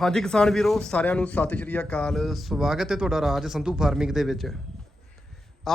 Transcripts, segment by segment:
ਹਾਂਜੀ ਕਿਸਾਨ ਵੀਰੋ, ਸਾਰਿਆਂ ਨੂੰ ਸਤਿ ਸ਼੍ਰੀ ਅਕਾਲ। ਸਵਾਗਤ ਹੈ ਤੁਹਾਡਾ ਰਾਜ ਸੰਧੂ ਫਾਰਮਿੰਗ ਦੇ ਵਿੱਚ।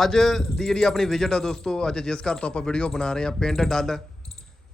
ਅੱਜ ਦੀ ਜਿਹੜੀ ਆਪਣੀ ਵਿਜ਼ਿਟ ਆ ਦੋਸਤੋ, ਅੱਜ ਜਿਸ ਘਰ ਤੋਂ ਆਪਾਂ ਵੀਡੀਓ ਬਣਾ ਰਹੇ ਆ ਪਿੰਡ ਡੱਲ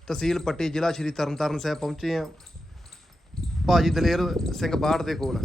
ਤਹਿਸੀਲ ਪੱਟੀ, ਜ਼ਿਲ੍ਹਾ ਸ਼੍ਰੀ ਤਰਨਤਾਰਨ ਸਾਹਿਬ ਪਹੁੰਚੇ ਆ ਭਾਜੀ ਦਲੇਰ ਸਿੰਘ ਬਾੜ ਦੇ ਕੋਲ।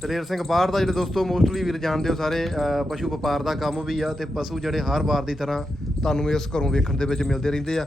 ਦਲੇਰ ਸਿੰਘ ਬਾੜ ਦਾ ਜਿਹੜੇ ਦੋਸਤੋ ਮੋਸਟਲੀ ਵੀਰ ਜਾਣਦੇ ਹੋ ਸਾਰੇ ਪਸ਼ੂ ਵਪਾਰ ਦਾ ਕੰਮ ਵੀ ਆ ਤੇ ਪਸ਼ੂ ਜਿਹੜੇ ਹਰ ਵਾਰ ਦੀ ਤਰ੍ਹਾਂ ਤੁਹਾਨੂੰ ਇਸ ਘਰੋਂ ਵੇਖਣ ਦੇ ਵਿੱਚ ਮਿਲਦੇ ਰਹਿੰਦੇ ਆ।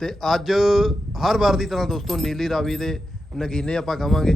ਤੇ ਅੱਜ ਹਰ ਵਾਰ ਦੀ ਤਰ੍ਹਾਂ ਦੋਸਤੋ, ਨੀਲੀ ਰਾਵੀ ਦੇ ਨਗੀਨੇ ਆਪਾਂ ਕਵਾਂਗੇ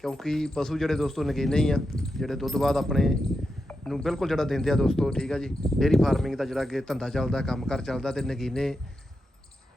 ਕਿਉਂਕਿ ਪਸ਼ੂ ਜਿਹੜੇ ਦੋਸਤੋ ਨਗੀਨੇ ਹੀ ਆ, ਜਿਹੜੇ ਦੁੱਧ ਬਾਅਦ ਆਪਣੇ ਨੂੰ ਬਿਲਕੁਲ ਜਿਹੜਾ ਦਿੰਦੇ ਆ ਦੋਸਤੋ, ਠੀਕ ਆ ਜੀ। ਡੇਰੀ ਫਾਰਮਿੰਗ ਦਾ ਜਿਹੜਾ ਕਿ ਧੰਦਾ ਚੱਲਦਾ, ਕੰਮ ਕਰ ਚੱਲਦਾ ਤੇ ਨਗੀਨੇ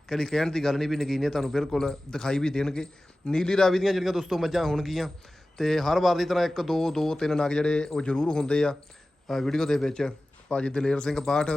ਕਲੀ ਕਹਿਣ ਦੀ ਗੱਲ ਨਹੀਂ ਵੀ ਨਗੀਨੇ ਤੁਹਾਨੂੰ ਬਿਲਕੁਲ ਦਿਖਾਈ ਵੀ ਦੇਣਗੇ। ਨੀਲੀ ਰਾਵੀ ਦੀਆਂ ਜਿਹੜੀਆਂ ਦੋਸਤੋ ਮੱਝਾਂ ਹੋਣਗੀਆਂ, ਤੇ ਹਰ ਵਾਰ ਦੀ ਤਰ੍ਹਾਂ ਇੱਕ, ਦੋ ਦੋ, ਤਿੰਨ ਨਗ ਜਿਹੜੇ ਉਹ ਜ਼ਰੂਰ ਹੁੰਦੇ ਆ। ਵੀਡੀਓ ਦੇ ਵਿੱਚ ਭਾਜੀ ਦਲੇਰ ਸਿੰਘ ਬਾਠ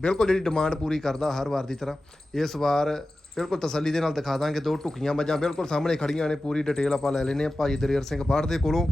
ਬਿਲਕੁਲ ਜਿਹੜੀ ਡਿਮਾਂਡ ਪੂਰੀ ਕਰਦਾ ਹਰ ਵਾਰ ਦੀ ਤਰ੍ਹਾਂ। ਇਸ ਵਾਰ ਬਿਲਕੁਲ ਤਸੱਲੀ ਦੇ ਨਾਲ ਦਿਖਾ ਦਾਂਗੇ। ਦੋ ਟੁਕੀਆਂ ਮੱਝਾਂ ਬਿਲਕੁਲ ਸਾਹਮਣੇ ਖੜੀਆਂ ਨੇ, ਪੂਰੀ ਡਿਟੇਲ ਆਪਾਂ ਲੈ ਲੈਨੇ ਆ ਭਾਜੀ ਦਲੇਰ ਸਿੰਘ ਬਾਠ ਦੇ ਕੋਲੋਂ।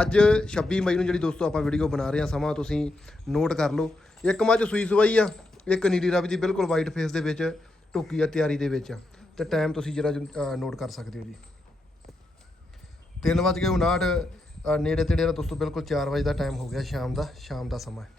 ਅੱਜ 26 ਮਈ ਨੂੰ ਜਿਹੜੀ ਦੋਸਤੋ ਆਪਾਂ ਵੀਡੀਓ ਬਣਾ ਰਹੇ ਆ ਸਮਾਂ ਤੁਸੀਂ ਨੋਟ ਕਰ ਲਓ। ਇੱਕ ਮੱਝ ਸੂਈ ਸਵਾਈ ਆ, ਇੱਕ ਨੀਲੀ ਰਾਵੀ ਦੀ ਬਿਲਕੁਲ ਵਾਈਟ ਫੇਸ ਦੇ ਵਿੱਚ ਟੁਕੀ ਆ ਤਿਆਰੀ ਦੇ ਵਿੱਚ। ਤੇ ਟਾਈਮ ਤੁਸੀਂ ਜਿਹੜਾ ਨੋਟ ਕਰ ਸਕਦੇ ਹੋ ਜੀ। 3 ਵਜੇ ਕੇ 59 ਨੇੜੇ ਤੇੜੇ ਦਾ ਦੋਸਤੋ ਬਿਲਕੁਲ 4 ਵਜੇ ਦਾ ਟਾਈਮ ਹੋ ਗਿਆ ਸ਼ਾਮ ਦਾ ਸ਼ਾਮ ਦਾ ਸਮਾਂ। ਹੈ।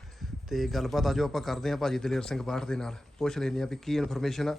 ਤੇ ਗੱਲਬਾਤ ਆਜੋ ਆਪਾਂ ਕਰਦੇ ਹਾਂ ਭਾਜੀ ਦਲੇਰ ਸਿੰਘ ਬਾਠ ਦੇ ਨਾਲ। ਪੁੱਛ ਲੈਂਦੇ ਆ ਵੀ ਕੀ ਇਨਫੋਰਮੇਸ਼ਨ ਆ।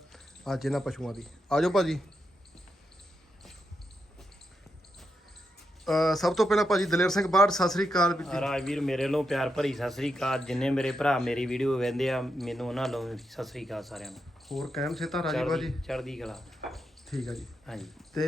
ਅੱਜ ਇਹਨਾਂ ਪਸ਼ੂਆਂ ਦੀ। ਆਜੋ ਭਾਜੀ। ਸਭ ਤੋਂ ਪਹਿਲਾਂ ਭਾਜੀ ਦਲੇਰ ਸਿੰਘ ਬਾਠ ਸਤਿ ਸ੍ਰੀ ਅਕਾਲ ਵੀਰ ਜੀ। ਰਾਜਵੀਰ ਮੇਰੇ ਵੱਲੋਂ ਪਿਆਰ ਭਰੀ ਸਤਿ ਸ੍ਰੀ ਅਕਾਲ। ਜਿੰਨੇ ਮੇਰੇ ਭਰਾ ਮੇਰੀ ਵੀਡੀਓ ਵੇਖਦੇ ਆ ਮੈਨੂੰ ਉਹਨਾਂ ਵੱਲੋਂ ਵੀ ਸਤਿ ਸ੍ਰੀ ਅਕਾਲ ਸਾਰਿਆਂ ਨੂੰ। ਹੋਰ ਕਾਇਮ ਸੇਤਾ ਰਾਜੀ ਭਾਜੀ? ਚੜ੍ਹਦੀ ਕਲਾ। ਠੀਕ ਆ ਜੀ। ਹਾਂਜੀ। ਤੇ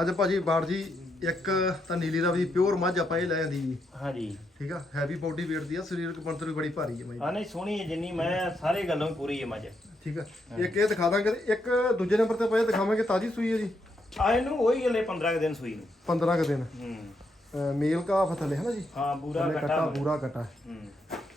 ਅੱਜ ਭਾਜੀ ਬਾਠ ਜੀ ਇੱਕ ਤਾਂ ਨੀਲੀ ਰਾਵੀ ਪਿਓਰ ਮੱਝ ਆਪਾਂ ਇਹ ਲੈ ਆਂਦੀ ਜੀ। ਹਾਂਜੀ। ਠੀਕ ਆ? ਹੈਵੀ ਬੋਡੀ weight ਦੀ ਆ ਸਰੀਰਕ ਬਣਤਰ ਵੀ ਬੜੀ ਭਾਰੀ ਹੈ ਮੱਝ ਆ ਨਹੀਂ ਸੋਹਣੀ ਹੈ ਜਿੰਨੀ ਮੈਂ ਸਾਰੇ ਗੱਲੋਂ ਪੂਰੀ ਹੈ ਮੱਝ। ਠੀਕ ਆ। ਇੱਕ ਇਹ ਦਿਖਾ ਦਾਂਗੇ ਤੇ ਇੱਕ ਦੂਜੇ ਨੰਬਰ ਤੇ ਇਹ ਦਿਖਾਵਾਂਗੇ ਤਾਜੀ ਸੂਈ ਹੈ ਜੀ। ਆ ਇਹਨੂੰ ਉਹੀ ਹਲੇ 15 ਕੁ ਦਿਨ ਸੂਈ ਨੂੰ। 15 ਕੁ ਦਿਨ। ਹੂੰ। ਅਹ ਮੇਲ ਕਾਫ ਥੱਲੇ ਹੈ ਨਾ ਜੀ? ਹਾਂ ਪੂਰਾ ਥੱਲੇ ਕੱਟਾ ਕੱਟਾ ਪੂਰਾ ਕੱਟਾ। ਹੂੰ।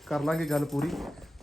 ਕਰ ਲਾਂਗੇ ਗੱਲ ਪੂਰੀ।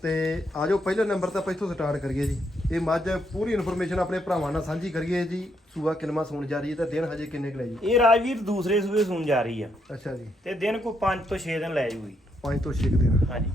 ਤੇ ਆਜੋ ਪਹਿਲੇ ਨੰਬਰ ਤੇ ਆਪਾਂ ਇੱਥੋਂ ਸਟਾਰਟ ਕਰੀਏ ਜੀ। ਇਹ ਮੱਝ ਪੂਰੀ ਇਨਫੋਰਮੇਸ਼ਨ ਆਪਣੇ ਭਰਾਵਾਂ ਨਾਲ ਸਾਂਝੀ ਕਰੀਏ ਜੀ। ਸੂਆ ਕਿੰਨਵਾਂ ਸੂਣ ਜਾ ਰਹੀ ਹੈ ਤੇ ਦਿਨ ਹਜੇ ਕਿੰਨੇ ਕੁ ਲੈ ਜੀ? ਇਹ ਰਾਜਵੀਰ ਦੂਸਰੇ ਸੂਏ ਸੂਣ ਜਾ ਰਹੀ ਆ। ਅੱਛਾ ਜੀ। ਤੇ ਦਿਨ ਕੋ 5 ਤੋਂ 6 ਦਿਨ ਲੈ ਜੂਗੀ। 5 ਤੋਂ 6 ਦਿਨ। ਹਾਂਜੀ।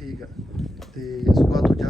ਠੀਕ ਆ। ਤੇ ਸੂਆ ਦੂਜਾ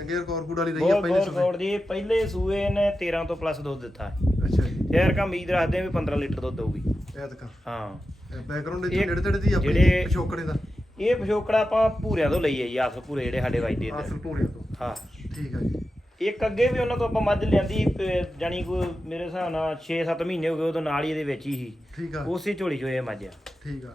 ਚੰਗੇ ਰਿਕਾਰਡ ਫੂਡ ਵਾਲੀ ਰਹੀ ਆ ਪਹਿਲੇ ਸੂਏ। ਗੌਰ ਦੀ ਪਹਿਲੇ ਸੂਏ ਨੇ 13 ਤੋਂ ਪਲੱਸ ਦੁੱਧ ਦਿੱਤਾ। ਅੱਛਾ ਜੀ। ਯਾਰ ਕਾ ਉਮੀਦ ਰੱਖਦੇ ਆ ਵੀ 15 ਲੀਟਰ ਦੁੱਧ ਦਊਗੀ ਐਤਕਾ। ਹਾਂ। ਬੈਕਗ੍ਰਾਉਂਡ ਇਹ ਨੇੜੇ ਤੇੜੇ ਦੀ ਆਪਣੀ ਜਿਹੜੇ- ਪਿਛੋਕੜੇ ਦਾ? ਇਹ ਪਿਛੋਕੜਾ ਆਪਾਂ ਭੂਰਿਆਂ ਤੋਂ ਲਈ ਹੈ ਜੀ ਆਸ ਭੂਰੇ ਜਿਹੜੇ ਸਾਡੇ ਵੱਜਦੇ ਇੱਧਰ। ਆਸਲ ਭੋਰਿਆਂ ਤੋਂ? ਹਾਂ। ਠੀਕ ਆ ਜੀ। ਇੱਕ ਅੱਗੇ ਵੀ ਉਹਨਾਂ ਤੋਂ ਆਪਾਂ ਮੱਝ ਲਿਆਂਦੀ ਪ- ਜਾਣੀ ਕੋਈ ਮੇਰੇ ਹਿਸਾਬ ਨਾਲ 6-7 ਮਹੀਨੇ ਹੋ ਗਏ ਉਦੋਂ ਨਾਲ ਹੀ ਇਹਦੇ ਵਿੱਚ ਹੀ ਸੀ। ਠੀਕ ਆ। ਉਸੇ ਝੋਲੀ ਚੋਂ ਇਹ ਮੱਝ ਆ। ਠੀਕ ਆ।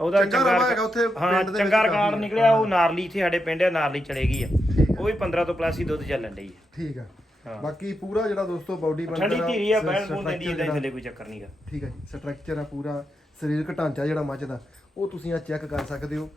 ਉਹਦਾ ਚੰਗਾ ਰਵਾ ਹੈਗਾ ਉੱਥੇ ਹਾਂ ਪਿੰਡ ਦੇ ਵਿੱਚ ਚੰਗਾ ਕਾਫੀ ਰਿਕਾਰਡ ਆ। ਨਿਕਲਿਆ ਉਹ ਨਾਰਲੀ ਇੱਥੇ ਸਾਡੇ ਪਿੰਡ ਆ ਨਾਰਲੀ ਚਲੇਗੀ ਆ। ਠੀਕ ਆ ਉਹ ਵੀ 15 ਤੋਂ ਪਲੱਸ ਹੀ ਦੁੱਧ ਚੱਲਣ ਡਈ ਆ ਠੀਕ ਆ। ਹਾਂ। ਬਾਕੀ ਪੂਰਾ ਜਿਹੜਾ ਦੋਸਤੋ ਬਾਡੀ ਠੰਡੀ ਧੀਰੀ ਆ ਬੈਣ ਬੂਣ ਦਿੰਦੀ ਇਦਾਂ ਥੱਲੇ ਕੋਈ ਚੱਕਰ ਨਹੀਂਗਾ ਠੀਕ ਹੈ ਜੀ ਸਟਰਕਚਰ ਆ ਪੂਰਾ ਸਰੀਰਕ ਢਾਂਚਾ ਜਿਹੜਾ ਮੱਝ ਦਾ ਉਹ ਤੁਸੀਂ ਆ ਚੈੱਕ ਕਰ ਸਕਦੇ ਹੋ।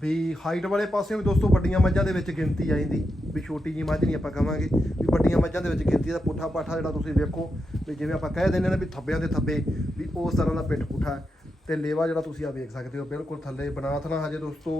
ਵੀ ਹਾਈਟ ਵਾਲੇ ਪਾਸੇ ਵੀ ਦੋਸਤੋ ਵੱਡੀਆਂ ਮੱਝਾਂ ਦੇ ਵਿੱਚ ਗਿਣਤੀ ਆ ਜਾਂਦੀ ਵੀ ਛੋਟੀ ਜੀ ਮੱਝ ਨਹੀਂ ਆਪਾਂ ਕਵਾਂਗੇ ਵੀ ਵੱਡੀਆਂ ਮੱਝਾਂ ਦੇ ਵਿੱਚ ਗਿਣਤੀ ਦਾ ਪੁੱਠਾ ਪਾਠਾ ਜਿਹੜਾ ਤੁਸੀਂ ਵੇਖੋ ਵੀ ਜਿਵੇਂ ਆਪਾਂ ਕਹਿ ਦਿੰਦੇ ਨੇ ਵੀ ਥੱਬਿਆਂ ਦੇ ਥੱਬੇ ਵੀ ਉਸ ਤਰ੍ਹਾਂ ਦਾ ਪਿੱਠ ਪੁੱਠਾ ਹੈ। ਤੇ ਲੇਵਾ ਜਿਹੜਾ ਤੁਸੀਂ ਆ ਵੇਖ ਸਕਦੇ ਹੋ ਬਿਲਕੁਲ ਥੱਲੇ ਬਨਾਥ ਹਜੇ ਦੋਸਤੋ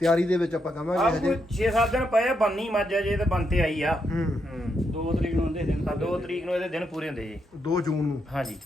ਤਿਆਰੀ ਦੇ ਵਿੱਚ ਆਪਾਂ ਆ ਕਵਾਂਗੇ ਕੋਈ ਹਜੇ 6-7 ਦਿਨ ਪਏ ਆ, ਬੰਨੀ ਮੱਝ ਆ ਜੇ ਤੇ ਬੰਤੇ ਆਈ ਆ। ਹੂੰ। ਹੂੰ। 2 ਤਰੀਕ ਨੂੰ ਹੁੰਦੇ ਦਿਨ 2 ਤਰੀਕ ਨੂੰ ਇਹਦੇ ਦਿਨ ਪੂਰੇ ਹੁੰਦੇ ਜੀ। 2 ਜੂਨ ਨੂੰ? ਹਾਂਜੀ।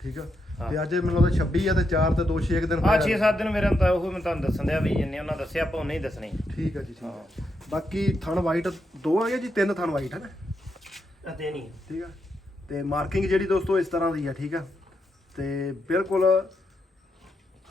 ਠੀਕ ਆ। ਤੇ ਅੱਜ ਮੈਨੂੰ ਲੱਗਦਾ 26 ਆ ਤੇ 4 ਤੇ 2 6 ਦਿਨ ਆ ਹੋਏ ਆ। 6-7 ਦਿਨ ਮੇਰੇ ਤਾਂ ਉਹ ਮੈਂ ਤੁਹਾਨੂੰ ਦੱਸਣ ਦਿਆ ਵੀ ਜਿੰਨੇ ਉਹਨਾਂ ਦੱਸਿਆ ਆਪਾਂ ਉਹਨੇ ਹੀ ਦੱਸਣੇ। ਠੀਕ ਆ ਜੀ ਠੀਕ ਆ। ਬਾਕੀ ਥਣ ਵਾਈਟ ਦੋ ਆ ਗਿਆ ਜੀ ਤਿੰਨ ਥਣ ਵਾਈਟ ਹੈ ਨਾ? ਅਤੇ ਨਹੀਂ ਠੀਕ ਆ। ਤੇ ਮਾਰਕਿੰਗ ਜਿਹੜੀ ਦੋਸਤੋ ਇਸ ਤਰ੍ਹਾਂ ਦੀ ਆ ਠੀਕ ਆ। ਤੇ ਬਿਲਕੁਲ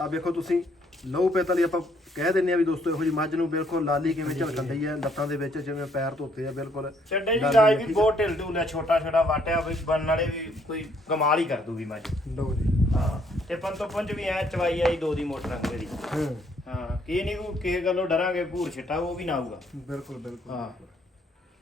ਆ ਵੇਖੋ ਤੁਸੀਂ ਲਹੂ ਪੇਤ ਵਾਲੀ ਆਪਾਂ ਕਹਿ ਦਿੰਨੇ ਆ ਵੀ ਦੋਸਤੋ ਇਹੋ ਜੀ ਮੱਝ ਨੂੰ ਬਿਲਕੁਲ ਲਾਲੀ ਕਿਵੇਂ ਡਈ ਆ ਲੱਤਾਂ ਦੇ ਵਿੱਚ ਜਿਵੇਂ ਪੈਰ ਧੋਤੇ ਆ ਬਿਲਕੁਲ ਛੱਡੇ ਜੀ ਵੀ ਬਹੁਤ ਢਿੱਲ ਢੂਲਿਆ ਛੋਟਾ ਛੋਟਾ ਵਾਟਿਆ ਵੀ ਬਣਨ ਵਾਲੇ ਵੀ ਕੋਈ ਕਮਾਲ ਹੀ ਕਰ ਦੂਗੀ ਮੱਝ। ਆ। ਲਓ ਜੀ। ਹਾਂ ਤੇ ਪੰਤੋਂ ਪੰਜ ਵੀ ਐ ਚਵਾਈ ਆਈ ਦੋ ਦੀ ਮੋਟਰ ਦੀ ਹਾਂ। ਹਾਂ ਕੀ ਨਹੀਂ ਕੋ ਕਿਸੇ ਗੱਲੋਂ ਡਰਾਂਗੇ ਭੂਰ ਛਿੱਟਾ ਉਹ ਵੀ ਨਾ ਆਊਗਾ। ਬਿਲਕੁਲ ਬਿਲਕੁਲ। ਹਾਂ।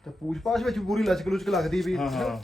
ਤੇ ਪੂਛ ਪਾਛ ਵਿੱਚ ਪੂਰੀ ਲਚਕ ਲੁਚਕ ਲੱਗਦੀ ਵੀ। ਹਾਂ ਹਾਂ।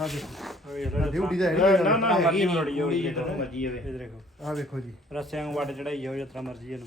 ਆ ਦੇਖੋ। ਡਿਊਟੀ ਦਾ ਹੈ ਨੀ ਨਾ ਨਾ ਮਰਜ਼ੀ ਹੈਗੀ ਬਣਾਉਣੀ ਹੋਈ ਜਿੱਦਾਂ ਮਰਜ਼ੀ ਹੋਵੇ ਇਹ ਦੇਖੋ। ਆ ਵੇਖੋ ਜੀ। ਰਸਿਆਂ ਨੂੰ ਵੱਟ ਚੜਾਈ ਜਾਓ ਜਿਤਨਾ ਮਰਜ਼ੀ ਇਹਨੂੰ।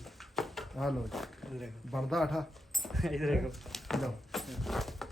ਆ ਲਓ ਜੀ। ਇਹ ਦੇਖੋ। ਬਣਦਾ ਆਠਾ ਇਹ ਦੇਖੋ। ਲਓ।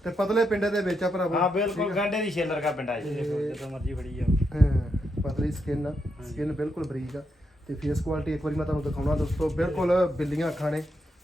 ਤੇ ਪਤਲੇ ਪਿੰਡੇ ਦੇ ਵਿੱਚ ਆ ਭਰਾਵੋ। ਹਾਂ ਬਿਲਕੁਲ ਗਾਂਡੇ ਦੀ ਛੇਲਰ ਕਾ ਪਿੰਡਾ ਜੀ। ਦੇਖੋ ਜਿਤਨਾ ਮਰਜ਼ੀ ਫੜੀ ਜਾਓ। ਹਾਂ, ਪਤਲੀ ਸਕਿਨ ਆ। ਸਕਿਨ ਬਿਲਕੁਲ ਬਰੀਕ ਆ। ਤੇ ਫੇਸ ਕੁਆਲਿਟੀ ਇੱਕ ਵਾਰੀ ਮੈਂ ਤੁਹਾਨੂੰ ਦਿਖਾਉਣਾ ਦੋਸਤੋ। ਬਿਲਕੁਲ ਬਿੱਲੀਆਂ ਅੱਖਾਂ ਨੇ।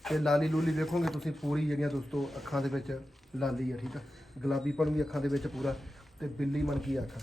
ਤੇ ਲਾਲੀ ਲੂਲੀ ਵੇਖੋਗੇ ਤੁਸੀਂ ਪੂਰੀ ਜਿਹੜੀਆਂ ਦੋਸਤੋ ਅੱਖਾਂ ਦੇ ਵਿੱਚ। ਲਾਲੀ ਆ ਠੀਕ ਆ? ਗੁਲਾਬੀਪਣ ਵੀ ਅੱਖਾਂ ਦੇ ਵਿੱਚ ਪੂਰਾ ਤੇ ਬਿੱਲੀ ਮਨ ਕੀ ਅੱਖ? ਆ।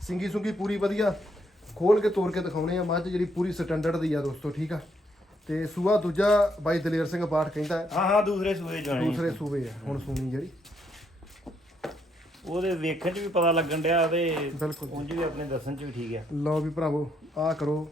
ਸਿੰਗੀ ਸੁੰਗੀ ਪੂਰੀ ਵਧੀਆ। ਖੋਲ ਕੇ ਤੋੜ ਕੇ ਦਿਖਾਉਣੇ ਆ ਮੱਝ ਜਿਹੜੀ ਪੂਰੀ ਸਟੈਂਡਰਡ ਦੀ ਆ ਦੋਸਤੋ ਠੀਕ ਆ? ਤੇ ਸੂਆ ਦੂਜਾ ਬਾਈ ਦਲੇਰ ਸਿੰਘ ਬਾਠ ਕਹਿੰਦਾ ਹੈ, ਹਾਂ ਹਾਂ ਦੂਸਰੇ ਸੂਏ ਜਾਣੀ ਦੂਸਰੇ ਸੂਬੇ ਆ ਹੁਣ ਸੂਣੀ ਜਿਹੜੀ। ਉਹਦੇ ਵੇਖਣ 'ਚ ਵੀ ਪਤਾ ਲੱਗਣ ਡਿਆ ਤੇ ਬਿਲਕੁਲ। ਉਂਝ ਵੀ ਆਪਣੇ ਦੱਸਣ 'ਚ ਵੀ ਠੀਕ ਆ। ਲਓ ਵੀ ਭਰਾਵੋ ਆਹ ਕਰੋ।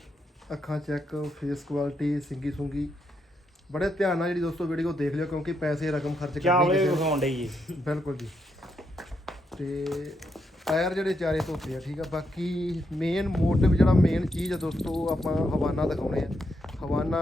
ਅੱਖਾਂ ਚੈੱਕ ਫੇਸ ਕੁਆਲਿਟੀ ਸਿੰਗੀ ਸੁੰਗੀ। ਬੜੇ ਧਿਆਨ ਨਾਲ ਜਿਹੜੀ ਦੋਸਤੋ ਵੀਡੀਓ ਦੇਖ ਲਿਓ ਕਿਉਂਕਿ ਪੈਸੇ ਰਕਮ ਖਰਚ ਕਰਨੀ ਚਾਵਲੇ ਕਿਸੇ। ਵਿਖਾਉਣ ਡਈ ਜੀ। ਬਿਲਕੁਲ ਜੀ। ਤੇ ਟਾਇਰ ਜਿਹੜੇ ਚਾਰੇ ਧੋਤੇ ਆ ਠੀਕ ਆ। ਬਾਕੀ ਮੇਨ ਮੋਟਿਵ ਜਿਹੜਾ ਮੇਨ ਚੀਜ਼ ਆ ਦੋਸਤੋ ਆਪਾਂ ਹਵਾਨਾ ਦਿਖਾਉਣੇ ਆ। ਹਵਾਨਾ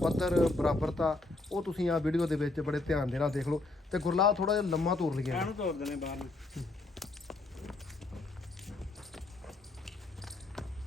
ਪੱਧਰ ਬਰਾਬਰਤਾ ਉਹ ਤੁਸੀਂ ਆ ਵੀਡੀਓ ਦੇ ਵਿੱਚ ਬੜੇ ਧਿਆਨ ਦੇ ਨਾਲ ਦੇਖ ਲਓ। ਤੇ ਗੁਰਲਾਲ ਥੋੜਾ ਜਿਹਾ ਲੰਮਾ ਤੋਰ ਲਿਆ ਕਾਹਨੂੰ ਤੋੜ ਦੇਣੇ ਬਾਹਰ ਨੂੰ।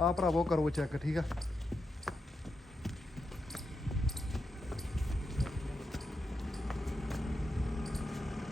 ਆ ਭਰਾਵੋ ਕਰੋ ਚੈੱਕ ਠੀਕ ਆ।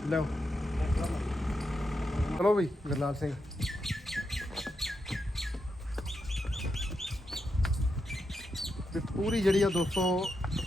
ਲਓ। ਚਲੋ ਵੀ ਗੁਰਲਾਲ ਸਿੰਘ। ਤੇ ਪੂਰੀ ਜਿਹੜੀ ਆ ਦੋਸਤੋ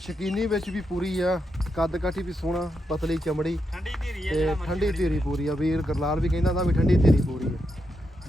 ਸ਼ਕੀਨੀ ਵਿੱਚ ਵੀ ਪੂਰੀ ਆ ਕੱਦ ਕਾਠੀ ਵੀ ਸੋਹਣਾ ਪਤਲੀ ਚਮੜੀ। ਠੰਡੀ ਧੀਰੀ ਹੈ ਤੇ ਠੰਡੀ ਧੀਰੀ ਪੂਰੀ ਆ। ਵੀਰ ਗਰਲਾਲ ਵੀ ਕਹਿੰਦਾ ਦਾ ਵੀ ਠੰਡੀ ਧੀਰੀ ਪੂਰੀ ਆ।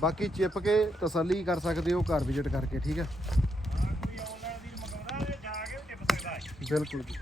ਬਾਕੀ ਚਿਪ ਕੇ ਤਸੱਲੀ ਕਰ ਸਕਦੇ ਹੋ ਘਰ ਵਿਜ਼ਿਟ ਕਰਕੇ ਠੀਕ ਆ? ਕੋਈ ਆਨਲਾਈਨ ਵੀਰ ਮੰਗਾਉਂਦਾ ਤੇ ਜਾ ਕੇ ਟਿਪ ਸਕਦਾ ਹੈ। ਬਿਲਕੁਲ ਜੀ।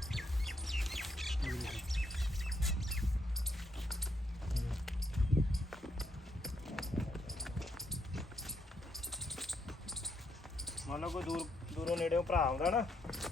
ਕੋਈ ਦੂਰ ਦੂਰੋਂ ਨੇੜੇੋਂ ਭਰਾ ਆਉਂਦਾ ਨਾ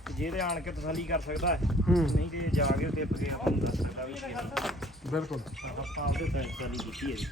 ਤੇ ਜੇ ਤੇ ਆਣ ਕੇ ਤਸੱਲੀ ਕਰ ਸਕਦਾ ਹੈ ਹੂੰ। ਨਹੀਂ ਤੇ ਜਾ ਕੇ ਟਿਪ ਕੇ ਆਪਾਂ ਨੂੰ ਦੱਸ ਸਕਦਾ ਵੀ ਕੀ ਆ। ਬਿਲਕੁਲ। ਆਪਾਂ ਆਪਦੇ ਸਾਈਡ ਤਸੱਲੀ ਕੀਤੀ ਹੈ ਜੀ।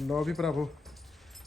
ਲਓ ਵੀ ਭਰਾਵੋ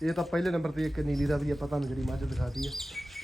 ਇਹ ਤਾਂ ਪਹਿਲੇ ਨੰਬਰ ਤੇ ਇੱਕ ਨੀਲੀ ਦਾ ਵੀ ਆਪਾਂ ਤੁਹਾਨੂੰ ਜਿਹੜੀ ਮੱਝ ਦਿਖਾਤੀ ਆ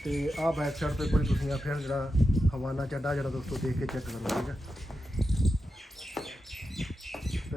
ਤੇ ਆਹ ਬੈਕ ਸਾਈਡ ਤੇ ਕੋਈ ਤੁਸੀਂ ਆ ਫਿਰ ਜਿਹੜਾ ਹਵਾਨਾ ਚੱਡਾ ਜਿਹੜਾ ਦੋਸਤੋ ਦੇਖ ਕੇ ਚੈੱਕ ਕਰੋ ਠੀਕ ਆ?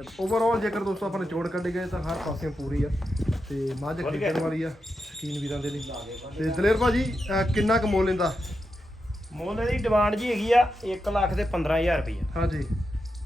ਤੇ ਓਵਰਆਲ ਜੇਕਰ ਦੋਸਤੋ ਆਪਾਂ ਨਿਚੋੜ ਕੱਢੀ ਗਏ ਤਾਂ ਹਰ ਪਾਸਿਓਂ ਪੂਰੀ ਆ ਤੇ ਮੱਝ। ਖਰੀਦਣ ਵਾਲੀ ਆ ਸ਼ਕੀਨ ਵੀਰਾਂ ਦੇ ਲਈ। ਤੇ ਦਲੇਰ ਭਾਜੀ ਅਹ ਕਿੰਨਾ ਕੁ ਮੁੱਲ ਲੈਂਦਾ ਮੁੱਲ ਦੀ ਡਿਮਾਂਡ ਜੀ ਹੈਗੀ ਆ 1 ਲੱਖ ਤੇ 15000 ਰੁਪਈਆ। ਹਾਂਜੀ।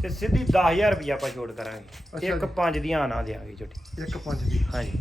ਤੇ ਸਿੱਧੀ 10000 ਰੁਪਈਆ ਆਪਾਂ ਛੋੜ ਕਰਾਂਗੇ। ਇੱਕ। ਪੰਜ ਦੀਆਂ ਆਣਾ ਦੇਾਂਗੇ ਇੱਕ ਪੰਜ ਦੀ। ਹਾਂਜੀ।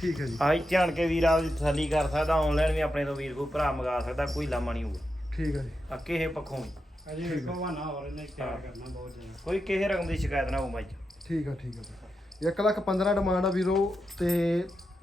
ਠੀਕ ਹੈ ਜੀ। ਆਈ ਧਿਆਨ ਕੇ ਵੀਰ ਆਪਦੀ ਤਸੱਲੀ ਕਰ ਸਕਦਾ ਆਨਲਾਈਨ ਵੀ ਆਪਣੇ ਤੋਂ ਵੀਰ ਕੋ ਭਰਾ ਮੰਗਾ ਸਕਦਾ ਕੋਈ ਲਾਮਾ ਨਹੀਂ ਹੋਊਗਾ। ਠੀਕ ਹੈ ਜੀ। ਆ ਕਿਸੇ ਪੱਖੋਂ ਵੀ ਅਜੇ ਵੇਖੋ ਬਹਾਨਾ ਹੋਰ ਇਹਨੇ ਤਿਆਰ ਕਰਨਾ ਬਹੁਤ ਜ਼ਿਆਦਾ। ਕੋਈ ਕਿਸੇ ਰਕਮ ਦੀ ਸ਼ਿਕਾਇਤ ਨਾ ਹੋਊ ਮੱਝ ਠੀਕ ਆ ਠੀਕ ਆ 1 ਲੱਖ 15 ਡਿਮਾਂਡ ਆ ਵੀਰੋ ਤੇ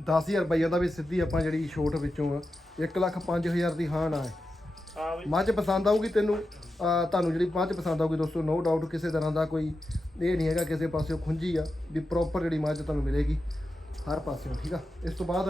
10000 ਰੁਪਈਆ ਦਾ ਵੀ ਸਿੱਧੀ ਆਪਾਂ ਜਿਹੜੀ ਛੋਟ ਵਿੱਚੋਂ ਆ 1 ਲੱਖ 5000 ਦੀ ਹਾਂ ਨਾ ਹੈ ਵੀ ਮੱਝ ਪਸੰਦ ਆਊਗੀ ਤੈਨੂੰ ਤੁਹਾਨੂੰ ਜਿਹੜੀ ਮੱਝ ਪਸੰਦ ਆਊਗੀ ਦੋਸਤੋ ਨੋ ਡਾਊਟ ਕਿਸੇ ਤਰ੍ਹਾਂ ਦਾ ਕੋਈ ਇਹ ਨਹੀਂ ਹੈਗਾ ਕਿਸੇ ਪਾਸਿਓਂ ਖੁੰਝੀ ਆ ਵੀ ਪ੍ਰੋਪਰ ਜਿਹੜੀ ਮੱਝ ਤੁਹਾਨੂੰ ਮਿਲੇਗੀ ਹਰ ਪਾਸਿਓਂ ਠੀਕ ਆ? ਇਸ ਤੋਂ ਬਾਅਦ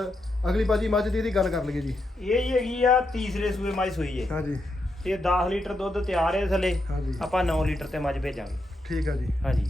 ਅਗਲੀ ਬਾਜੀ ਮੱਝ ਦੀ ਇਹਦੀ ਗੱਲ ਕਰ ਲਈਏ ਜੀ। ਇਹ ਹੀ ਹੈਗੀ ਆ ਤੀਸਰੇ ਸੂਏ ਮੱਝ ਸੂਈ ਏ ਹਾਂਜੀ ਇਹ 10 ਲੀਟਰ ਦੁੱਧ ਤਿਆਰ ਹੈ ਥੱਲੇ ਹਾਂਜੀ ਆਪਾਂ 9 ਲੀਟਰ ਤੇ ਮੱਝ ਭੇਜਾਂਗੇ। ਠੀਕ ਆ ਜੀ। ਹਾਂਜੀ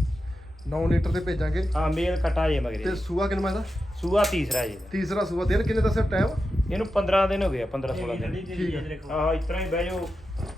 9 ਲੀਟਰ ਤੇ ਭੇਜਾਂਗੇ। ਆ ਮੇਲ ਕਟਾ ਜੇ ਮਗਰੇ। ਤੇ ਸੂਆ ਕਿੰਨਾ ਇਹਦਾ ਸੂਆ ਤੀਸਰਾ ਜੀ। ਤੀਸਰਾ ਸੂਆ। ਦਿਨ ਕਿੰਨੇ ਦੱਸਿਆ ਟਾਈਮ ਇਹਨੂੰ 15 ਦਿਨ ਹੋ ਗਏ ਆ 15 16 ਠੰਡੀ ਦਿਨ। ਹੈ ਆਹ ਇਸ ਤਰ੍ਹਾਂ ਹੀ ਬਹਿ ਜਾਓ।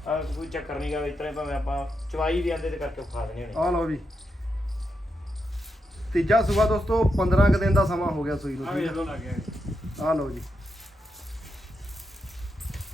ਆ ਕੋਈ ਚੱਕਰ ਨਹੀਂ ਗਾ ਇਸ ਤਰ੍ਹਾਂ ਹੀ ਭਾਵੇਂ ਆਪਾਂ ਚਵਾਈ ਵੀ ਆਂਦੇ ਤੇ ਕਰਕੇ ਖਾ ਦਿੰਦੇ ਹੋਣੇ। ਆ ਲਓ ਵੀ। ਤੀਜਾ ਸੂਆ ਦੋਸਤੋ 15 ਕੁ ਦਿਨ ਦਾ ਸਮਾਂ ਹੋ ਗਿਆ ਸੂਈ ਨੂੰ ਆ। ਲਓ ਜੀ।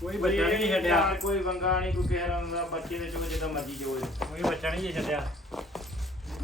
ਕੋਈ ਬੱਚਾ ਨਹੀਂ ਛੱਡਿਆ। ਕੋਈ ਵੰਗਾ ਨਹੀਂ ਕੋਈ ਕਹਿ ਰਹਾ ਬੱਚੇ ਦੇ ਚੋ ਜਿੱਦਾਂ ਮਰਜ਼ੀ ਚੋ ਕੋਈ ਬੱਚਾ ਨਹੀਂ ਜੇ ਛੱਡਿਆ।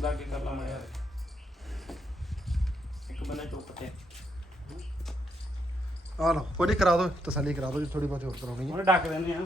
ਲਾਗੇ ਕਰ ਲਾ ਮਾਰਿਆ ਇੱਕ ਬੰਨੇ ਚੁੱਪ ਤੇ। ਆ ਲਓ ਕੋਈ ਨਹੀਂ ਕਰਾ ਦਿਓ ਤਸੱਲੀ ਕਰਾ ਦਿਓ ਜੀ ਥੋੜੀ ਬਹੁਤ ਹੋਰ ਕਰਾਉਣੀ ਹੈ। ਉਹਨੇ ਡੱਕ ਦਿੰਦੇ ਆ।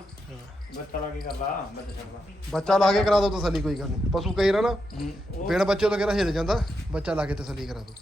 ਬੱਚਾ ਲਾ ਕੇ ਕਰ ਲਾ ਬੱਚਾ ਛੱਡ ਲਾ ਬੱਚਾ ਲਾ ਕੇ ਕਰਾ ਦਿਓ ਤਸੱਲੀ ਕੋਈ ਗੱਲ ਨਹੀਂ। ਪਸ਼ੂ ਕਈ ਰਾ ਨਾ ਉਹ ਬੱਚੇ ਤੋਂ ਕਿਹੜਾ ਹਿੱਲ ਜਾਂਦਾ? ਬੱਚਾ ਲਾ ਕੇ ਤਸੱਲੀ ਕਰਾ ਦਿਓ।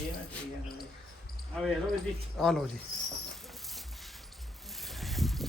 ਇਹ ਨਾ। ਆ ਵੇਖ ਲੋ ਜੀ। ਆ ਲਓ ਜੀ।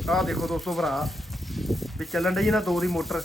ਆ ਦੇਖੋ ਦੋਸਤੋ ਭਰਾ ਵੀ ਚੱਲਣ ਡਈ ਨਾ ਦੋ ਦੀ ਮੋਟਰ।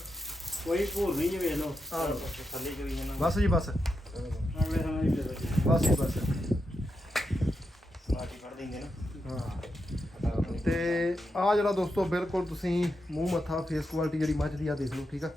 ਕੋਈ ਭੂਲ ਨਹੀਂ ਜੇ ਵੇਖ ਲੋ ਆ ਲਓ ਥੱਲੇ ਜੋ ਇਹਨਾਂ ਬਸ ਜੀ ਬਸ। ਅਗਲੇ ਸਮੇਂ ਦੀ ਵੇਖ ਲੋ ਜੀ ਬਸ। ਜੀ ਬਸ ਨਾ। ਹਾਂ। ਤੇ ਆ ਜਿਹੜਾ ਦੋਸਤੋ ਬਿਲਕੁਲ ਤੁਸੀਂ ਮੂੰਹ ਮੱਥਾ ਫੇਸ ਕੁਆਲਿਟੀ ਜਿਹੜੀ ਮੱਝ ਦੀ ਆ ਦੇਖ ਲਓ ਠੀਕ ਆ?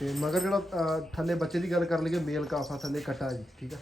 ਤੇ ਮਗਰ ਜਿਹੜਾ ਥੱਲੇ ਬੱਚੇ ਦੀ ਗੱਲ ਕਰ ਲਈਏ ਮੇਲ ਕਾਫਾ ਥੱਲੇ ਕੱਟਾ ਜੀ ਠੀਕ ਆ?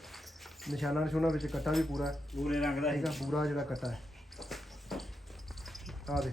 ਨਿਸ਼ਾਨਾ ਨਿਸ਼ੂਨਾ ਵਿੱਚ ਕੱਟਾ ਵੀ ਪੂਰਾ ਹੈ ਪੂਰੇ ਰੰਗ ਦਾ ਠੀਕ ਆ? ਪੂਰਾ ਜਿਹੜਾ ਕੱਟਾ ਹੈ। ਆ ਦੇ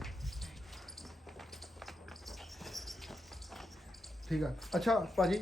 ਠੀਕ ਆ। ਅੱਛਾ ਭਾਜੀ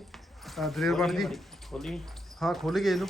ਬਣ ਗਈ ਖੋਲੀ ਹਾਂ ਖੁੱਲ ਗਏ ਇਹਨੂੰ।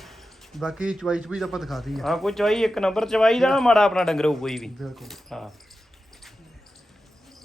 ਬਾਕੀ ਚਵਾਈ ਚਵਾਈ ਤਾਂ ਆਪਾਂ ਦਿਖਾਤੀ ਆ ਹਾਂ ਕੋਈ ਚਵਾਈ ਇੱਕ ਨੰਬਰ ਚਵਾਈ ਦਾ ਨਾ ਮਾੜਾ ਆਪਣਾ ਡੰਗਰ ਹੋਊ ਕੋਈ ਵੀ। ਬਿਲਕੁਲ। ਹਾਂ।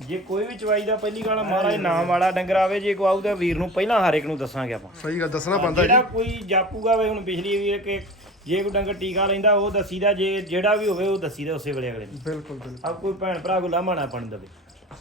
ਜੇ ਕੋਈ ਵੀ ਚਵਾਈ ਦਾ ਪਹਿਲੀ ਗੱਲ ਮਹਾਰਾਜ ਨਾਮ ਵਾਲਾ ਡੰਗਰ ਆਵੇ ਜੇ ਕੋ ਆਊਗਾ ਵੀਰ ਨੂੰ ਪਹਿਲਾਂ ਹਰ ਇੱਕ ਨੂੰ ਦੱਸਾਂਗੇ ਆਪਾਂ। ਸਹੀ ਗੱਲ ਦੱਸਣਾ ਜਿਹੜਾ ਜੀ। ਕੋਈ ਜਾਪੂਗਾ ਵੇ ਹੁਣ ਪਿਛਲੀ ਵੀਰ ਕਿ ਜੇ ਕੋਈ ਡੰਗਰ ਟੀਕਾ ਲੈਂਦਾ ਉਹ ਦੱਸੀਦਾ ਜੇ ਜਿਹੜਾ ਵੀ ਹੋਵੇ ਉਹ ਦੱਸੀਦਾ ਉਸੇ ਵੇਲੇ ਅਗਲੇ ਨੂੰ। ਬਿਲਕੁਲ ਬਿਲਕੁਲ। ਆ ਕੋਈ ਭੈਣ ਭਰਾ ਕੋ ਲਾਮਾ ਨਾ ਬਣ ਦਵੇ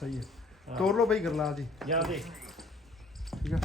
ਸਹੀ ਹੈ। ਤੋਰ ਲਓ ਬਈ ਗਰਲਾਲ ਜੀ। ਜਾਂ ਦੇ ਠੀਕ ਆ?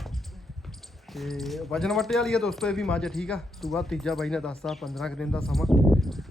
ਤੇ ਵਜਨ ਵੱਟੇ ਵਾਲੀ ਆ ਦੋਸਤੋ, ਇਹ ਵੀ ਮੱਝ, ਠੀਕ ਆ? ਸੂਆ ਤੀਜਾ ਬਾਈ ਨੇ ਦੱਸਤਾ 15 ਕੁ ਦਿਨ ਦਾ ਸਮਾਂ।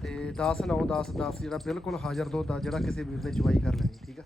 ਤੇ 10 9 10 10 ਜਿਹੜਾ ਬਿਲਕੁਲ ਹਾਜ਼ਰ ਦੋ ਆ, ਜਿਹੜਾ ਕਿਸੇ ਵੀਰ ਨੇ ਚਵਾਈ ਕਰ ਲੈਣੀ, ਠੀਕ ਆ?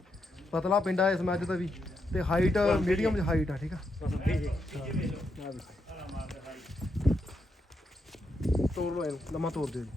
ਪਤਲਾ ਪਿੰਡਾ ਇਸ ਮੱਝ ਦਾ ਵੀ। ਤੇ ਹਾਈਟ ਮੀਡੀਅਮ ਹਾਈਟ ਆ, ਠੀਕ ਆ? ਤੋੜ ਲਓ ਇਹਨੂੰ, ਲੰਮਾ ਤੋੜ ਦੇ ਇਹਨੂੰ।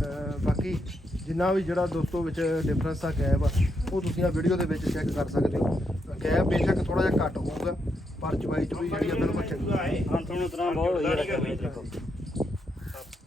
ਅਹ ਬਾਕੀ ਜਿੰਨਾ ਵੀ ਜਿਹੜਾ ਦੋਸਤੋ ਵਿੱਚ ਡਿਫਰੈਂਸ ਆ ਗੈਪ ਆ ਉਹ ਤੁਸੀਂ ਆ ਵੀਡੀਓ ਦੇ ਵਿੱਚ ਚੈੱਕ ਕਰ ਸਕਦੇ ਹੋ। ਗੈਪ ਬੇਸ਼ੱਕ ਥੋੜਾ ਜਿਹਾ ਘੱਟ ਹੋਊਗਾ ਪਰ ਚਵਾਈ ਚੁਈ ਜਿਹੜੀ ਆ ਬਿਲਕੁਲ ਚੰਗੀ ਆ। ਅੰਤ ਨੂੰ ਤਰ੍ਹਾਂ ਬਹੁਤ ਵਧੀਆ ਰੱਖਿਆ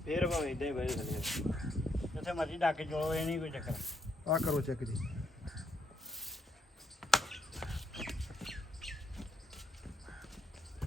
ਫੇਰ ਭਾਵੇਂ ਇਦਾਂ ਹੀ ਬਹਿ ਥੱਲੇ ਜਿੱਥੇ ਮਰਜ਼ੀ ਡੱਕ ਚੋਲੋ ਇਹ ਨਹੀਂ ਕੋਈ ਚੱਕਰ। ਆ ਕਰੋ ਚੈੱਕ ਜੀ।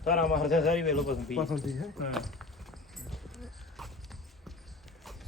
ਤਾਰਾ ਮਾਰਦੇ ਸਾਰੀ ਵੇਲੋ ਪਸੰਦ ਪਸੰਦ ਹੈ ਹਾਂ।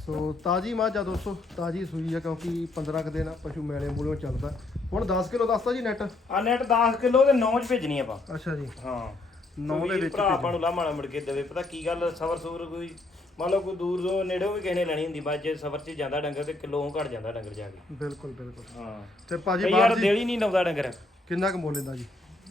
ਸੋ ਤਾਜੀ ਮੱਝ ਆ ਦੋਸਤੋ ਤਾਜੀ ਸੂਈ ਆ ਕਿਉਂਕਿ 15 ਕੁ ਦਿਨ ਪਸ਼ੂ ਮੈਲੇ ਮੂਲੋਂ ਚੱਲਦਾ। ਹੁਣ 10 ਕਿਲੋ ਦੱਸਤਾ ਜੀ ਨੈਟ ਆ ਨੈਟ 10 ਕਿਲੋ ਦੇ 9 ਚ ਭੇਜਣੀ ਆਪਾਂ। ਅੱਛਾ ਜੀ। ਹਾਂ। ਨੌ ਦੇ ਕੋਈ ਵਿੱਚ ਭਰਾ ਆਪਾਂ ਨੂੰ ਲਾਮਾ ਮੁੜ ਕੇ ਦੇਵੇ। ਪਤਾ ਕੀ ਗੱਲ ਸਬਰ ਸੂਰ ਕੋਈ ਮੰਨ ਲਓ ਕੋਈ ਦੂਰ ਤੋਂ ਨੇੜੋਂ ਵੀ ਕਿਸੇ ਨੇ ਲੈਣੀ ਹੁੰਦੀ ਬਾਅਦ ਜੇ ਸਬਰ 'ਚ ਜਾਂਦਾ ਡੰਗਰ ਤੇ ਕਿਲੋ ਘਟ ਜਾਂਦਾ ਡੰਗਰ ਜਾ ਕੇ। ਬਿਲਕੁਲ ਬਿਲਕੁਲ। ਹਾਂ। ਤੇ ਭਾਜੀ ਬਾਹਰ ਯਾਰ ਜੀ ਦੇਲੀ ਨਹੀਂ ਲਾਉਂਦਾ ਡੰਗਰ। ਕਿੰਨਾ ਕੁ ਮੁੱਲ ਲੈਂਦਾ ਜੀ?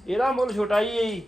ਇਹਦਾ ਮੁੱਲ ਛੋਟਾ ਹੀ ਹੈ ਜੀ।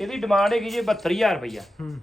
ਇਹਦੀ ਡਿਮਾਂਡ ਹੈਗੀ ਜੀ 72000 ਰੁਪਈਆ। ਹੂੰ।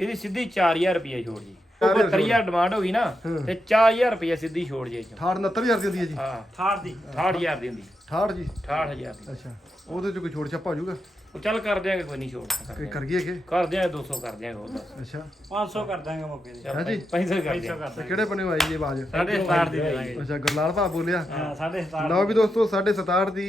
ਇਹਦੀ ਸਿੱਧੀ 4000 ਰੁਪਈਆ ਛੋੜ ਜੀ। ਉਹ 4000 72000 ਡਿਮਾਂਡ ਹੋ ਗਈ ਨਾ। ਤੇ 4000 ਰੁਪਈਆ ਸਿੱਧੀ ਛੋੜ ਜੇ ਚੋਂ। 68 69000 ਦੀ ਹੁੰਦੀ ਹੈ ਜੀ। ਹਾਂ। ਥਾੜ ਦੀ। 68000 ਦੀ ਹੁੰਦੀ। 68 ਜੀ। 68000 ਦੀ। ਅੱਛਾ। ਉਹਦੇ ਚ ਕੋਈ ਛੋੜ ਛਾਪਾ ਹੋ ਜਾਊਗਾ? ਉਹ ਚੱਲ ਕਰ ਦਿਆਂਗੇ ਕੋਈ ਨਹੀਂ ਛੋੜ ਕੋਈ ਕਰ ਗਈ ਕਿ? ਕਰ ਦਿਆਂਗੇ 200 ਕਰ ਦਿਆਂਗੇ ਉਹ ਦੱਸ ਅੱਛਾ। 500 ਕਰ ਦਾਂਗੇ ਮੌਕੇ ਤੇ। ਹੈ ਜੀ? ਪੈਸੇ ਕਰ ਦਿਆਂਗੇ। ਕਿਹੜੇ ਬਣੇ ਆਈ ਜੀ ਆਵਾਜ਼? ਸਾਢੇ 67 ਦੀ ਅੱਛਾ ਗੁਰਲਾਲ ਭਾ ਬੋਲਿਆ। ਹਾਂ ਸਾਢੇ 67 ਲਓ ਵੀ ਦੋਸਤੋ 67 ਦੀ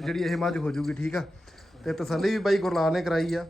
ਜਿਹੜੀ ਇਹ ਮੱਝ ਹੋ ਜੂਗੀ ਠੀਕ ਆ? ਤੇ ਤਸੱਲੀ ਵੀ ਬਾਈ ਗੁਰਲਾਲ ਨੇ ਕਰਾਈ ਆ।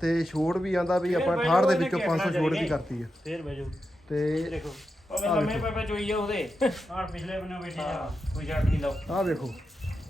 ਤੇ ਛੋੜ ਵੀ ਆਂਦਾ ਵੀ ਆਪਾਂ 68 ਦੇ ਵਿੱਚੋਂ 500 ਛੋੜ ਵੀ ਕਰਤੀ ਆ। ਫੇਰ ਬੈਜੋ ਤੇ ਦੇਖੋ। ਭਾਵੇਂ ਲੰਮੇ ਪੈ ਪੈ ਚੋਈ ਜਾ ਉਹਦੇ। ਆਹ ਪਿਛਲੇ ਬੰਨੇ ਬੈਠੇ ਆ। ਕੋਈ ਛੱਡ ਨਹੀਂ ਲਾਓ। ਆਹ ਵੇਖੋ।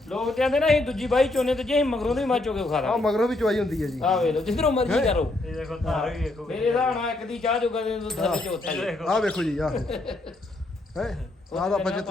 ਲੋਕ ਤੇ ਆਂਦੇ ਨਾ ਅਸੀਂ ਦੂਜੀ ਬਾਈ ਚੋਨੇ ਤੇ ਜੇ ਅਸੀਂ ਮਗਰੋਂ ਦੀ ਮੱਝ ਚੋ ਕੇ ਖਾ ਆਹ ਦਾਂਗੇ। ਮਗਰੋਂ ਵੀ ਚਵਾਈ ਹੁੰਦੀ ਹੈ ਜੀ। ਆ ਵੇ ਲੋ ਜਿੱਧਰੋਂ ਮਰਜ਼ੀ ਕਰੋ। ਇਹ ਦੇਖੋ ਧਾਰ ਵੀ ਦੇਖੋ ਮੇਰੇ ਹਿਸਾਬ ਨਾਲ ਇੱਕ ਦੀ ਚਾਹ ਜੋਗਾ ਦੇ ਦੁੱਧ ਦੇ ਚੋਤਾ ਜੀ। ਆਹ ਵੇਖੋ ਜੀ ਆਹ। ਹੈ? ਆਹ ਦਾ ਬਜਟ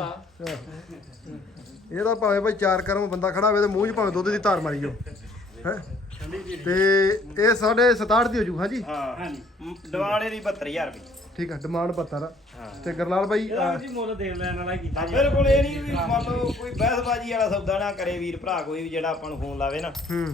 ਇਹਦਾ ਭਾਵੇਂ ਭਾਈ ਚਾਰ ਕਰਮ ਬੰਦਾ ਖੜਾ ਹੋਵੇ ਤੇ ਮੂੰਹ 'ਚ ਭਾਵੇਂ ਦੁੱਧ ਦੀ ਧਾਰ ਮਾਰੀ ਜਾਓ। ਹੈ? ਤੇ ਇਹ ਸਾਡੇ 67 ਦੀ ਹੋ ਜੂ ਹਾਂਜੀ? ਹਾਂ ਹਾਂਜੀ। ਦਿਵਾਲੇ ਦੀ 72000 ਰੁਪਏ। ਠੀਕ ਆ ਡਿਮਾਂਡ 72 ਆ। ਹਾਂ। ਤੇ ਗਰਲਾਲ ਬਾਈ ਇਹਦਾ ਜੀ ਮੁੱਲ ਦੇਣ ਲੈਣ ਵਾਲਾ ਕੀਤਾ ਜੀ। ਬਿਲਕੁਲ ਇਹ ਨਹੀਂ ਵੀ ਮੰਨ ਲਓ ਕੋਈ ਬਹਿਸਬਾਜੀ ਵਾਲਾ ਸੌਦਾ ਨਾ ਕਰੇ ਵੀਰ ਭਰਾ ਕੋਈ ਵੀ ਜਿਹੜਾ ਆਪਾਂ ਨੂੰ ਫੋਨ ਲਾਵੇ ਨਾ।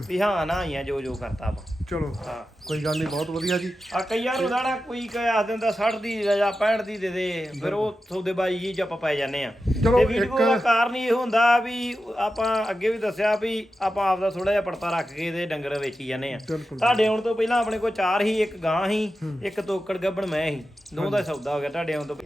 ਵੀ ਹਾਂ ਨਾ ਹੀ ਆ ਜੋ ਜੋ ਕਰਤਾ ਆਪਾਂ। ਚਲੋ। ਹਾਂ। ਕੋਈ ਗੱਲ ਨਹੀਂ ਬਹੁਤ ਵਧੀਆ ਜੀ। ਆ ਕਈ ਯਾਰ ਉਹਦਾ ਕੋਈ ਕਹਿ ਦਿੰਦਾ 60 ਦੀ ਜਾਂ 65 ਦੀ ਦੇ ਦੇ ਫਿਰ ਉਹ ਸੌਦੇਬਾਜੀ ਜੀ ਚ ਆਪਾਂ ਪੈ ਜਾਂਦੇ ਆ ਤੇ ਵੀਡੀਓ ਦਾ ਕਾਰਨ ਇਹ ਹੁੰਦਾ ਵੀ ਆਪਾਂ ਅੱਗੇ ਵੀ ਦੱਸਿਆ ਵੀ ਆਪਾਂ ਆਪਦਾ ਥੋੜਾ ਜਿਹਾ ਪੜਤਾ ਰੱਖ ਕੇ ਇਹਦੇ ਡੰਗਰ ਵੇਚੀ ਜਾਂਦੇ ਆ ਤੁਹਾਡੇ ਆਉਣ ਤੋਂ ਪਹਿਲਾਂ ਆਪਣੇ ਕੋਲ ਚਾਰ ਹੀ ਇੱਕ ਗਾਂ ਹੀ ਇੱਕ ਤੋਕੜ ਗੱਬਣ ਮੈਂ ਹੀ। ਦੋ ਦਾ ਸੌਦਾ ਹੋ ਗਿਆ ਤੁਹਾਡੇ ਆਉਣ ਤੋਂ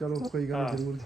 ਚਲੋ ਕੋਈ ਗੱਲ ਨਹੀਂ ਜ਼ਰੂਰ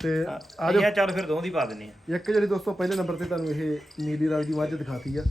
ਤੇ ਆ ਜਾ ਚੱਲ ਫਿਰ ਦੋ ਦੀ ਪਾ ਦਿੰਨੇ ਆ ਇੱਕ ਜਿਹੜੀ ਦੋਸਤੋ ਪਹਿਲੇ ਨੰਬਰ ਤੇ ਤੁਹਾਨੂੰ ਇਹ ਨੀਲੀ ਰੰਗ ਦੀ ਮੱਝ ਦਿਖਾਤੀ ਆ।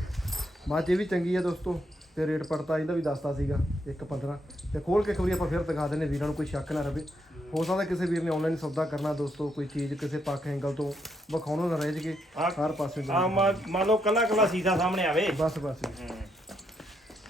ਮੱਝ ਇਹ ਵੀ ਚੰਗੀ ਆ ਦੋਸਤੋ। ਤੇ ਰੇਟ ਪੜਤਾ ਇਹਦਾ ਵੀ ਦੱਸਦਾ ਸੀਗਾ 1.15 ਤੇ ਖੋਲ ਕੇ ਇੱਕ ਵਾਰੀ ਆਪਾਂ ਫਿਰ ਦਿਖਾ ਦਿੰਨੇ ਵੀਰਾਂ ਨੂੰ ਕੋਈ ਸ਼ੱਕ ਨਾ ਰਵੇ। ਹੋ ਸਕਦਾ ਕਿਸੇ ਵੀਰ ਨੇ ਆਨਲਾਈਨ ਸੌਦਾ ਕਰਨਾ ਦੋਸਤੋ ਕੋਈ ਚੀਜ਼ ਕਿਸੇ ਪੱਖ ਐਂਗਲ ਤੋਂ ਵਿਖਾਉਣੋਂ ਨਾ ਰਹਿ ਜਗੇ ਹਰ ਪਾਸੇ ਆ ਮੰਨ ਲਓ ਕੱਲਾ ਕੱਲਾ ਸੀਸਾ ਸਾਹਮਣੇ ਆਵੇ। ਬਸ ਬਸ।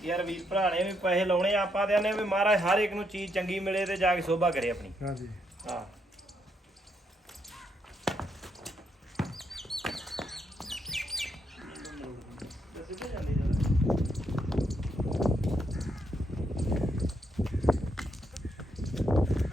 ਯਾਰ ਵੀਰ ਭਰਾ ਨੇ ਵੀ ਪੈਸੇ ਲਾਉਣੇ ਆ, ਆਪਾਂ ਤੇ ਆਨੇ ਵੀ ਮਹਾਰਾਜ ਹਰ ਇੱਕ ਨੂੰ ਚੀਜ਼ ਚੰਗੀ ਮਿਲੇ ਤੇ ਜਾ ਕੇ ਸੋਭਾ ਕਰੇ ਆਪਣੀ। ਹਾਂਜੀ। ਹਾਂ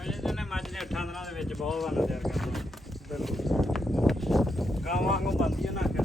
ਅਜੇ ਤੇ ਨੇ ਮੱਝ ਨੇ 8 ਦਿਨਾਂ ਦੇ ਵਿੱਚ ਬਹੁਤ ਵਾਰ ਤਿਆਰ ਕਰਨਾ ਗਾਵਾਂ ਨੂੰ ਬੰਦੀ ਨਾ ਕਰ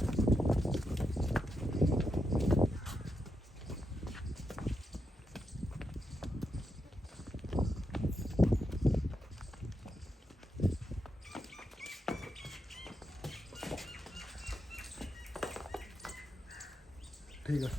ਠੀਕ ਆ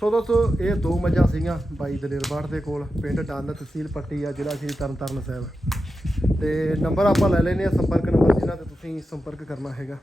ਸੋ ਦੋਸਤੋ ਇਹ ਦੋ ਮੱਝਾਂ ਸੀਗੀਆਂ ਬਾਈ ਦਲੇਰਬਾੜ ਦੇ ਕੋਲ ਪਿੰਡ ਡੱਲ ਤਹਿਸੀਲ ਪੱਟੀ ਆ ਜ਼ਿਲ੍ਹਾ ਸ਼੍ਰੀ ਤਰਨਤਾਰਨ ਸਾਹਿਬ। ਤੇ ਨੰਬਰ ਆਪਾਂ ਲੈ ਲੈਨੇ ਆ ਸੰਪਰਕ ਨੰਬਰ ਜਿਨ੍ਹਾਂ ਤੇ ਤੁਸੀਂ ਸੰਪਰਕ ਕਰਨਾ ਹੈਗਾ।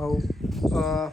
ਆਓ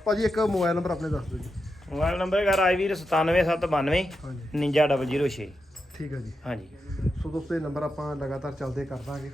ਭਾਜੀ ਇੱਕ ਮੋਬਾਈਲ ਨੰਬਰ ਆਪਣੇ ਦੱਸ ਦਿਓ ਜੀ। ਮੋਬਾਈਲ ਨੰਬਰ ਘਰ ਆਈ ਵੀਰ 97792 ਹਾਂਜੀ। 59006 ਠੀਕ ਹੈ ਜੀ। ਹਾਂਜੀ। ਸੋ ਦੋਸਤੋ ਇਹ ਨੰਬਰ ਆਪਾਂ ਲਗਾਤਾਰ ਚੱਲਦੇ ਕਰ ਦਾਂਗੇ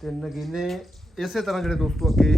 ਤੇ ਨਗੀਨੇ ਇਸੇ ਤਰ੍ਹਾਂ ਜਿਹੜੇ ਦੋਸਤੋ ਅੱਗੇ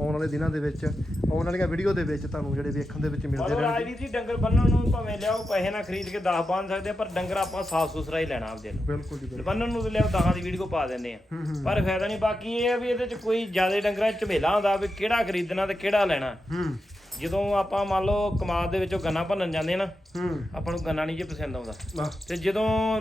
ਆਉਣ ਵਾਲੇ ਦਿਨਾਂ ਦੇ ਵਿੱਚ ਆਉਣ ਵਾਲੀਆਂ ਵੀਡੀਓ ਦੇ ਵਿੱਚ ਤੁਹਾਨੂੰ ਜਿਹੜੇ ਵੇਖਣ ਦੇ ਵਿੱਚ ਮਿਲਦੇ ਮਤਲਬ ਰਹਿਣਗੇ। ਰਾਜਵੀਰ ਜੀ ਡੰਗਰ ਬੰਨਣ ਨੂੰ ਭਾਵੇਂ ਲਿਆਓ ਪੈਸੇ ਨਾਲ ਖਰੀਦ ਕੇ 10 ਬੰਨ ਸਕਦੇ ਆ ਪਰ ਡੰਗਰ ਆਪਾਂ ਸਾਫ਼ ਸੁਥਰਾ ਹੀ ਲੈਣਾ ਆਪਦੇ ਨੂੰ। ਬਿਲਕੁਲ ਜੀ ਬਿਲਕੁਲ। ਬੰਨਣ ਨੂੰ ਤੇ ਲਿਆਓ 10 ਦੀ ਵੀਡੀਓ ਪਾ ਦਿੰਦੇ ਆ। ਹੂੰ ਹੂੰ। ਪਰ ਫਾਇਦਾ ਨਹੀਂ ਬਾਕੀ ਇਹ ਆ ਵੀ ਇਹਦੇ ਚ ਕੋਈ ਜ਼ਿਆਦਾ ਡੰਗਰਾਂ ਚ ਝਮੇਲਾ ਹੁੰਦਾ ਵੀ ਕਿਹੜਾ ਖਰੀਦਣਾ ਤੇ ਕਿਹੜਾ ਲੈਣਾ। ਹੂੰ। ਜਦੋਂ ਆਪਾਂ ਮੰਨ ਲਓ ਕਮਾਦ ਦੇ ਵਿੱਚੋਂ ਗੰਨਾ ਭੰਨਣ ਜਾਂਦੇ ਨਾ ਹੂੰ। ਆਪਾਂ ਨੂੰ ਗੰਨਾ ਨਹੀਂ ਜੇ ਪਸੰਦ ਆਉਂਦਾ। ਤੇ ਜਦੋਂ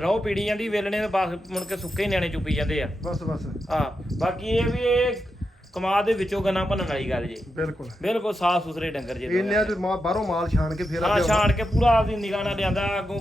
ਰੋਹ ਪੀੜੀ ਜਾਂਦੀ ਵੇਲਣੇ ਤੇ ਬਸ ਮੁੜ ਕੇ ਸੁੱਕੇ ਹੀ ਨਿਆਣੇ ਚੁੱਪੀ ਜਾਂਦੇ ਆ। ਬਸ ਬਸ। ਹਾਂ ਬਾਕੀ ਇਹ ਵੀ ਇਹ ਕਮਾਦ ਦੇ ਵਿੱਚੋਂ ਗੰਨਾ ਭੰਨਣ ਵਾਲੀ ਗੱਲ ਜੇ। ਬਿਲਕੁਲ। ਬਿਲਕੁਲ ਸਾਫ਼ ਸੁਥਰੇ ਡੰਗਰ ਜੇ ਇੰਨਿਆਂ ਚ ਮਾ- ਬਾਹਰੋਂ ਮਾਲ ਛਾਣ ਕੇ ਫੇਰ ਹਾਂ ਅੱਗੇ ਛਾਣ ਕੇ ਪੂਰਾ ਆਪਦੀ ਨਿਗਾਹ ਨਾਲ ਲਿਆਂਦਾ ਅੱਗੋਂ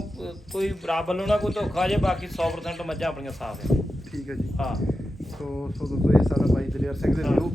ਕੋਈ ਰੱਬ ਵੱਲੋਂ ਨਾ ਕੋਈ ਧੋਖਾ ਜੇ ਬਾਕੀ 100% ਮੱਝਾਂ ਆਪਣੀਆਂ ਸਾਫ਼ ਹੈ ਠੀਕ ਹੈ ਜੀ। ਹਾਂ। ਸੋ ਸੋ ਦੋਸਤੋ ਇਹ ਸਾਰਾ ਬਾਈ ਦਲੇਰ ਸਿੰਘ ਦੇ ਰਿਵਿਊ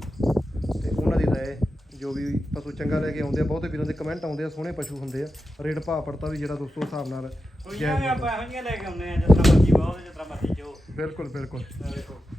ਤੇ ਉਹਨਾਂ ਦੀ ਰਾਏ ਜੋ ਵੀ ਪਸ਼ੂ ਚੰਗਾ ਲੈ ਕੇ ਆਉਂਦੇ ਆ ਬਹੁਤੇ ਵੀਰਾਂ ਦੇ ਕਮੈਂਟ ਆਉਂਦੇ ਆ ਸੋਹਣੇ ਪਸ਼ੂ ਹੁੰਦੇ ਆ। ਰੇਟ ਭਾਅ ਪੜਤਾ ਵੀ ਜਿਹੜਾ ਦੋਸਤੋ ਹਿਸਾਬ ਨਾਲ ਆਪਾਂ ਇਹੋ ਜਿਹੀਆਂ ਲੈ ਕੇ ਆਉਂਦੇ ਆ ਜਿਸ ਤਰ੍ਹਾਂ ਮਰਜ਼ੀ ਬਹੁਤ ਜਿਸ ਤਰ੍ਹਾਂ ਮਰਜ਼ੀ ਚੋ ਬਿਲਕੁਲ ਬਿਲਕੁਲ।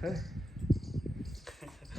ਹੈ?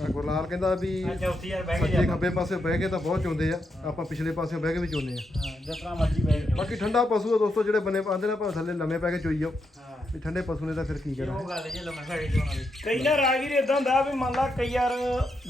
ਗੁਰਲਾਲ ਕਹਿੰਦਾ ਵੀ ਆ ਚੌਥੀ ਯਾਰ ਬਹਿ ਕੇ ਸੱਜੇ ਜਾ ਖੱਬੇ ਪਾਸੇ ਬਹਿ ਕੇ ਤਾਂ ਬਹੁਤ ਚੁੰਦੇ ਆ। ਆਪਾਂ ਪਿਛਲੇ ਪਾਸੇ ਬਹਿ ਕੇ ਵੀ ਚੁੰਦੇ ਆ। ਹਾਂ ਜਿਸ ਤਰ੍ਹਾਂ ਮਰਜ਼ੀ ਬਹਿ ਕੇ ਬਾਕੀ ਠੰਡਾ ਪਸ਼ੂ ਆ ਦੋਸਤੋ ਜਿਹੜੇ ਬੰਨੇ ਪਾਉਂਦੇ ਨੇ ਭਾਵੇਂ ਥੱਲੇ ਲੰਮੇ ਪੈ ਕੇ ਚੋਈ ਜਾਓ। ਹਾਂ। ਵੀ ਠੰਡੇ ਪਸ਼ੂ ਨੇ ਤਾਂ ਫਿਰ ਕੀ ਕਰਨਾ ਉਹ ਗੱਲ ਜੇ ਲੰਮੇ ਪੈ ਕੇ ਚੋਣਾ ਦੀ ਕਈ ਨਾ ਰਾਗੀਰ ਇਦਾਂ ਹੁੰਦਾ ਵੀ ਮੰਨ ਲਾ ਕਈ ਯਾਰ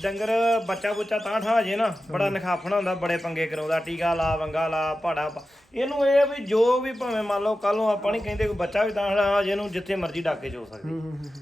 ਡੰਗਰ ਬੱਚਾ ਬੁੱਚਾ ਤਾਂ ਠਾ ਜੇ ਨਾ ਬੜਾ ਨਖਾਫਣਾ ਹੁੰਦਾ ਬੜੇ ਪੰਗੇ ਕਰਾਉਂਦਾ ਟੀਕਾ ਲਾ ਵੰਗਾ ਲਾ ਪਾੜਾ ਪਾ। ਇਹਨੂੰ ਇਹ ਵੀ ਜੋ ਵੀ ਭਾਵੇਂ ਮੰਨ ਲਓ ਕੱਲ ਨੂੰ ਆਪਾਂ ਨਹੀਂ ਕਹਿੰਦੇ ਕੋਈ ਬੱਚਾ ਵੀ ਤਾਂ ਠਾ ਜਿਹਨੂੰ ਜਿੱਥੇ ਮਰਜ਼ੀ ਡਾਕੇ ਚੋ ਸਕਦੇ।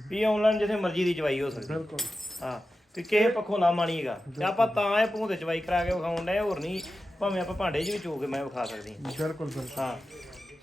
ਵੀ ਆਨਲਾਈਨ ਜਿੱਥੇ ਮਰਜ਼ੀ ਦੀ ਚਵਾਈ ਹੋ ਸਕਦੀ। ਬਿਲਕੁਲ। ਹਾਂ। ਕਿ ਕਿਸੇ ਪੱਖੋਂ ਨਾ ਮਾਣੀਗਾ ਤੇ ਆਪਾਂ ਤਾਂ ਇਹ ਭੂੰਦੇ ਚਵਾਈ ਕਰਾ ਕੇ ਵਿਖਾਉਣ ਡਏ ਹੋਰ ਨਹੀਂ ਭਾਵੇਂ ਆਪਾਂ ਭਾਂਡੇ 'ਚ ਵੀ ਚੋ ਕੇ ਮੈਂ ਵਿਖਾ ਸਕਦੀ ਹਾਂ। ਬਿਲਕੁਲ ਬਿਲਕੁਲ। ਹਾਂ।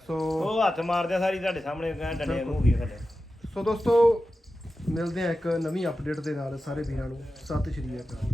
ਸੋ ਉਹ ਹੱਥ ਮਾਰਦੇ ਆ ਸਾਰੀ ਤੁਹਾਡੇ ਸਾਹਮਣੇ ਗਾਂ ਡੰਡੇ ਮੂੰਹ ਵੀ ਥੱਲੇ ਸੋ ਦੋਸਤੋ ਮਿਲਦੇ ਆ ਇੱਕ ਨਵੀਂ ਅਪਡੇਟ ਦੇ ਨਾਲ ਸਾਰੇ ਵੀਰਾਂ ਨੂੰ। ਸਤਿ ਸ਼੍ਰੀ ਅਕਾਲ।